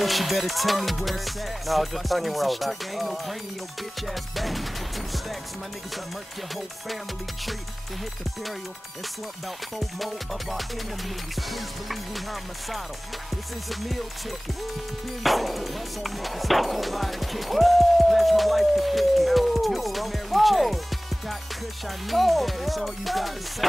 you better tell me where it's at. No, I was just telling you where I was at. Ain't no bringing your bitch ass back. For two stacks, my niggas will murk your whole family tree. Then hit the burial and slump about four more of our enemies. Please believe we homicidal. This is a meal ticket. Been sent to bus on niggas, I'm gonna lie to kick it. Pledge my life to pick it. Mr. Mary J. Got kush, I need that. It's all you gotta say.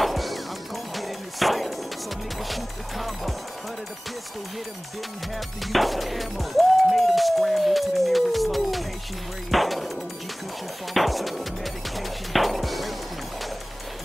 I'm gon' get in the safe. So niggas shoot the combo. Butter the pistol, hit him, didn't have to use the ammo. Made him scramble to the nearest location where he had the OG cushion pharmaceutical medication.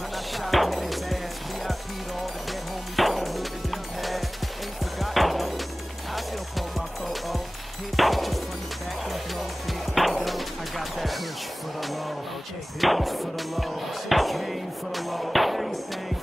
When I shot him in his ass, VIP to all the dead homies from hood that didn't pass. Ain't forgotten though. I still pull my photo. Hit pictures from the back and blow big window. I got that push for the low. Pills for the low. Cocaine for the low. Everything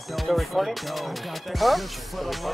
Still the recording? Huh?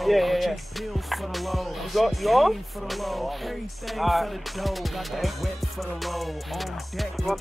Yeah, yeah, yeah. You go- you on? Alright. You want clip with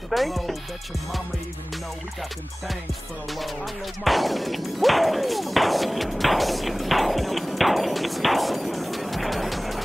the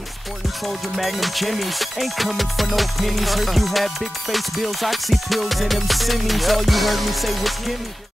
Sporting Trojan Magnum Jimmys. Ain't coming for no pennies. Heard you had big face bills, oxy pills, and them simmies. All you heard me say was gimme.